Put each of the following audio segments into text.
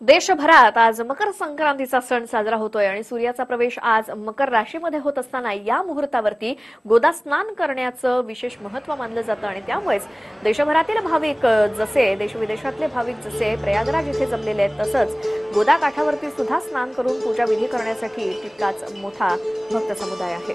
देशभरात आज मकर संक्रांतीचा सण साजरा होतोय आणि सूर्याचा प्रवेश आज मकर राशीमध्ये होत असताना या मुहूर्तावरती गोदा स्नान करण्याचं विशेष महत्त्व मानलं जातं आणि त्यामुळेच देशभरातील भाविक जसे देशविदेशातले भाविक जसे प्रयागराज इथे जमलेले आहेत तसंच गोदा काठावरती सुद्धा स्नान करून पूजा विधी करण्यासाठी तितकाच मोठा भक्त समुदाय आहे.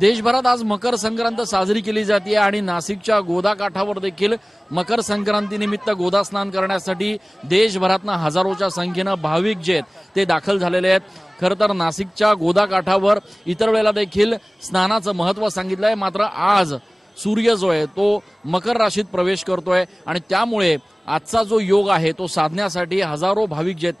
देशभरात आज मकर संक्रांत साजरी केली जाते आणि नाशिकच्या गोदा काठावर देखील मकर संक्रांतीनिमित्त गोदा स्नान करण्यासाठी देशभरातनं हजारोच्या संख्येनं भाविक जे आहेत ते दाखल झालेले आहेत. खरं तर नाशिकच्या गोदा काठावर इतर वेळेला देखील स्नानाचं महत्त्व सांगितलं आहे. मात्र आज सूर्य जो आहे तो मकर राशीत प्रवेश करतोय आणि त्यामुळे आजचा जो योग आहे तो साधण्यासाठी हजारो भाविक जे आहेत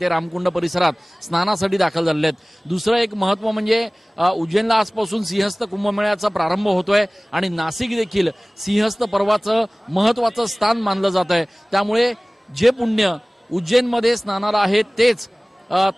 ते रामकुंड परिसरात स्नानासाठी दाखल झालेले आहेत. दुसरं एक महत्त्व म्हणजे उज्जैनला आजपासून सिंहस्थ कुंभमेळ्याचा प्रारंभ होतोय आणि नाशिक देखील सिंहस्थ पर्वाचं महत्वाचं स्थान मानलं जात आहे. त्यामुळे जे पुण्य उज्जैनमध्ये स्नानाला आहे तेच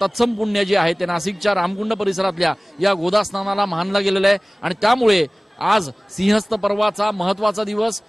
तत्सम पुण्य जे आहे ते नाशिकच्या रामकुंड परिसरातल्या या गोदा स्नानाला मानलं गेलेलं आहे. आणि त्यामुळे आज सिंहस्थ पर्वाचा महत्त्वाचा दिवस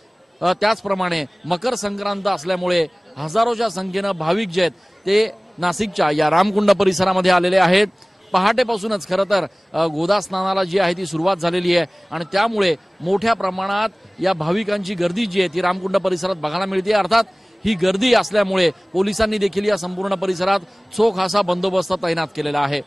त्याचप्रमाणे मकर संक्रांत असल्यामुळे हजारोच्या संख्येनं भाविक जे आहेत ते नाशिकच्या या रामकुंड परिसरामध्ये आलेले आहेत. पहाटेपासूनच खरं तर गोदा स्नानाला जी आहे ती सुरुवात झालेली आहे आणि त्यामुळे मोठ्या प्रमाणात या भाविकांची गर्दी जी आहे ती रामकुंड परिसरात बघायला मिळते. अर्थात ही गर्दी असल्यामुळे पोलिसांनी देखील या संपूर्ण परिसरात चोख असा बंदोबस्त तैनात केलेला आहे.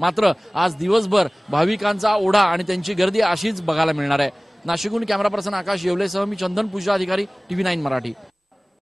मात्र आज दिवसभर भाविकांचा ओढा आणि त्यांची गर्दी अशीच बघायला मिळणार आहे. नाशिकहून कॅमेरा पर्सन आकाश येवलेसह मी चंदन पूजा अधिकारी टीव्ही नाईन मराठी.